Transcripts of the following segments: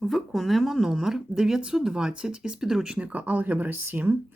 Виконуємо номер 920 із підручника Алгебра 7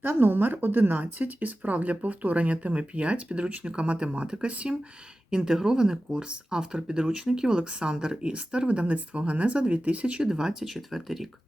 та номер 11 із прав для повторення теми 5 підручника Математика 7, інтегрований курс. Автор підручників Олександр Істер, видавництво Генеза 2024 рік.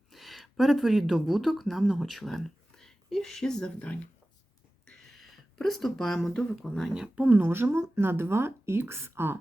Перетворіть добуток на многочлен. І 6 завдань. Приступаємо до виконання. Помножимо на 2ха.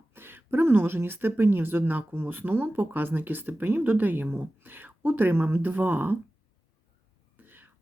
При множенні степенів з однаковим основом показники степенів додаємо. Утримаємо 2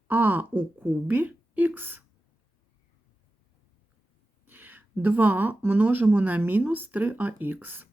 а у кубі х. 2 множимо на мінус 3ах.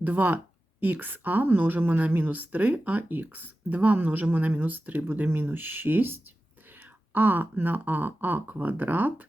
2ха множимо на мінус 3ах. 2 множимо на мінус 3 буде мінус 6. а на а а квадрат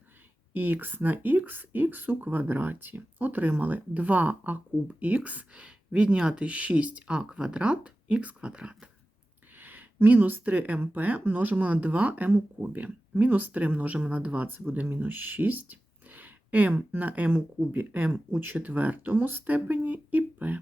х на х, х у квадраті. Отримали 2а куб х, відняти 6а квадрат, х квадрат. Мінус 3мп множимо на 2m у кубі. Мінус 3 множимо на 2, це буде мінус 6. m на m у кубі m у четвертому степені і p.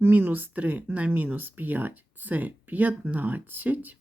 Мінус 3 на мінус 5 це 15.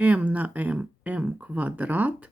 m на m m квадрат.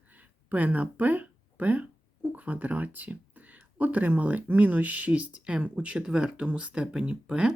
P на P, P у квадраті. Отримали мінус 6m у четвертому степені P,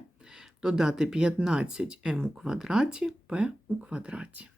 додати 15m у квадраті, P у квадраті.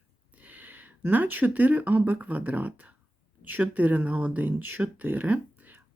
На 4аб квадрат. 4 на 1 – 4,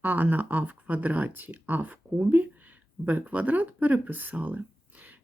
а на а в квадраті а в кубі, b квадрат переписали.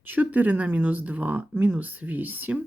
4 на мінус 2 – мінус 8,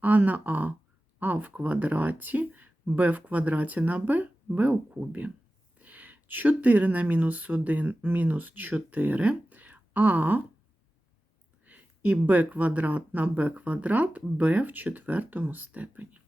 а на а а в квадраті, b в квадраті на b, b у кубі. 4 на мінус 1 мінус 4, а і b квадрат на b квадрат, b в четвертому степені.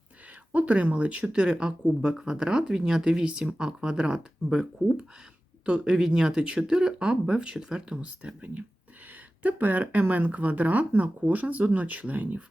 Отримали 4а куб b квадрат, відняти 8а квадрат b куб, то відняти 4а в четвертому степені. Тепер mn квадрат на кожен з одночленів.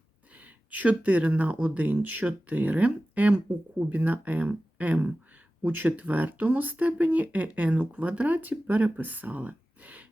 4 на 1 4, m у кубі на m, m у четвертому степені, n у квадраті переписали.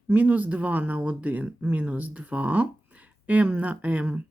Мінус 2 на 1 мінус 2, m на m,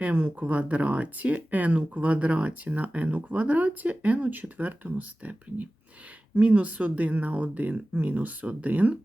m у квадраті, n у квадраті на n у квадраті, n у четвертому степені. Мінус 1 на 1 мінус 1,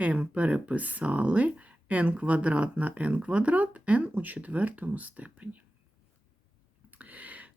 m переписали, n квадрат на n квадрат, n у четвертому степені.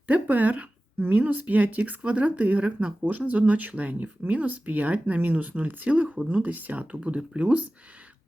Тепер мінус 5х квадрат y на кожен з одночленів. Мінус 5 на мінус 0,1 буде плюс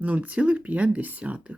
0,5.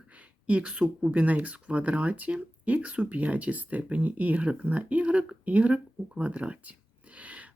х у кубі на х в квадраті, х у п'ятій степені, y на y, y у квадраті.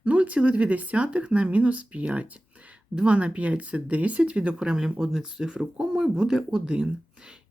0,2 на мінус 5. 2 на 5 це 10, відокремлюємо одну цифру комою, буде 1.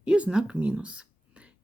І знак мінус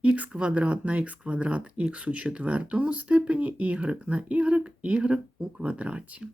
х квадрат на х квадрат х у четвертому степені, y на y, y у квадраті.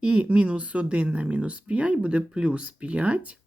І мінус 1 на мінус 5 буде плюс 5,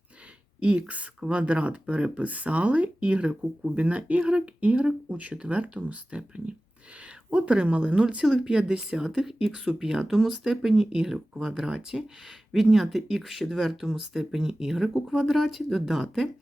х квадрат переписали, y у кубі на y, y у четвертому степені. Отримали 0,5 х у п'ятому степені y у квадраті, відняти х в четвертому степені y у квадраті, додати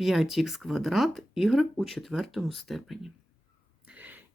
5х квадрат y у четвертому степені.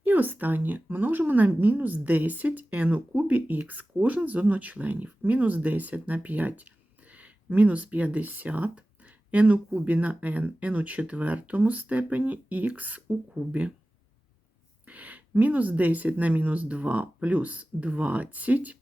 І останнє множимо на мінус 10 n у кубі х, кожен з одночленів. Мінус 10 на 5, мінус 50, n у кубі на n, n у четвертому степені, х у кубі. Мінус 10 на мінус 2 плюс 20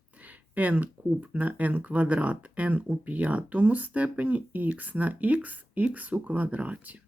n куб на n квадрат n у п'ятому степені, х на х, х у квадраті.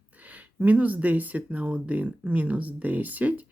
Мінус 10 на 1 мінус 10,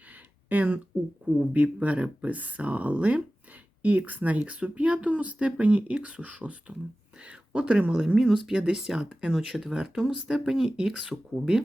n у кубі переписали, х на х у п'ятому степені, х у шостому. Отримали мінус 50 n у четвертому степені х у кубі,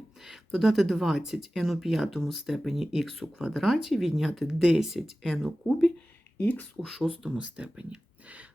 додати 20 n у п'ятому степені х у квадраті, відняти 10 n у кубі х у шостому степені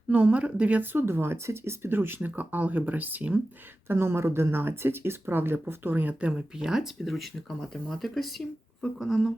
номер 920 із підручника Алгебра 7 та номер 11 із прав для повторення теми 5 з підручника Математика 7 виконано.